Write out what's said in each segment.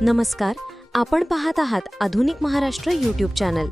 नमस्कार आपण पाहत आहात आधुनिक महाराष्ट्र यूट्यूब चॅनल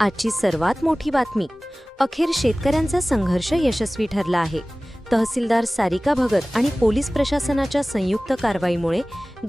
आजची सर्वात मोठी बातमी अखेर शेतकऱ्यांचा संघर्ष यशस्वी ठरला आहे. तहसीलदार सारिका भगत आणि पोलीस प्रशासनाच्या संयुक्त कारवाईमुळे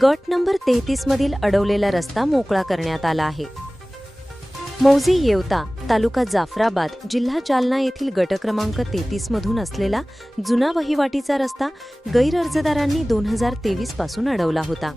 गट नंबर तेहतीस मधील अडवलेला रस्ता मोकळा करण्यात आला आहे. मौजी येवता तालुका जाफराबाद जिल्हा जालना येथील गट क्रमांक तेहतीस मधून असलेला जुना वहिवाटीचा रस्ता गैरअर्जदारांनी दोन हजार तेवीसपासून अडवला होता.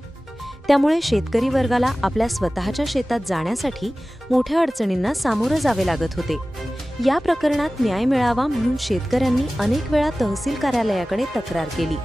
त्यामुळे शेतकरी वर्गाला आपल्या स्वतःच्या शेतात जाण्यासाठी मोठ्या अडचणींना सामोरं जावे लागत होते. या प्रकरणात न्याय मिळावा म्हणून शेतकऱ्यांनी अनेक वेळा तहसील कार्यालयाकडे तक्रार केली.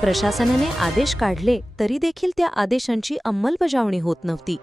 प्रशासनाने आदेश काढले तरी देखील त्या आदेशांची अंमलबजावणी होत नव्हती.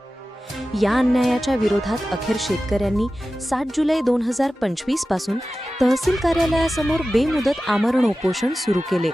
या अन्यायाच्या विरोधात अखेर शेतकऱ्यांनी सात जुलै दोन हजार पंचवीसपासून तहसील कार्यालयासमोर बेमुदत आमरण उपोषण सुरू केले.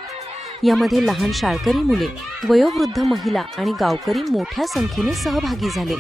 यामध्ये लहान शाळकरी मुले वयोवृद्ध महिला आणि गावकरी मोठ्या संख्येने सहभागी झाले.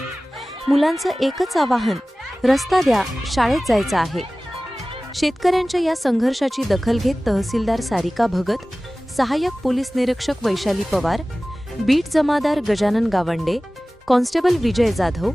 मुलांचं एकच आवाहन रस्ता द्या शाळेत जायचं आहे. शेतकऱ्यांच्या या संघर्षाची दखल घेत तहसीलदार सारिका भगत सहाय्यक पोलीस निरीक्षक वैशाली पवार बीट जमादार गजानन गावंडे कॉन्स्टेबल विजय जाधव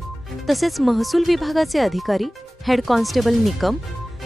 तसेच महसूल विभागाचे अधिकारी head constable Nikam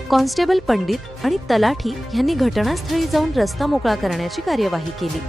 constable Pandit आणि तलाठी यांनी घटनास्थळी जाऊन रस्ता मोकळा करण्याची कार्यवाही केली.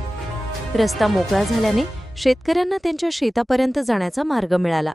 रस्ता मोकळा झाल्याने शेतकऱ्यांना त्यांच्या शेतापर्यंत जाण्याचा मार्ग मिळाला.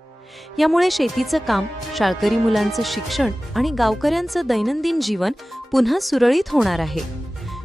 यामुळे शेतीचं काम शाळकरी मुलांचं शिक्षण आणि गावकऱ्यांचं दैनंदिन जीवन पुन्हा सुरळीत होणार आहे.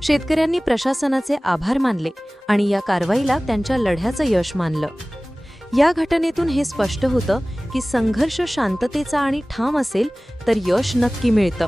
शेतकऱ्यांनी प्रशासनाचे आभार मानले आणि या कारवाईला त्यांच्या लढ्याचं यश मानलं. या घटनेतून हे स्पष्ट होतं की संघर्ष शांततेचा आणि ठाम असेल तर यश नक्की मिळतं.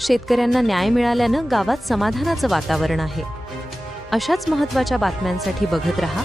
शेतकऱ्यांना न्याय मिळाल्यानं गावात समाधानाचं वातावरण आहे. अशाच महत्त्वाच्या बातम्यांसाठी बघत रहा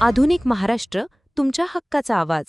आधुनिक महाराष्ट्र तुमच्या हक्काचा आवाज.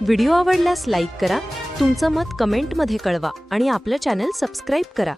व्हिडिओ आवडल्यास लाईक करा तुमचं मत कमेंटमध्ये कळवा आणि आपलं चॅनल सबस्क्राईब करा.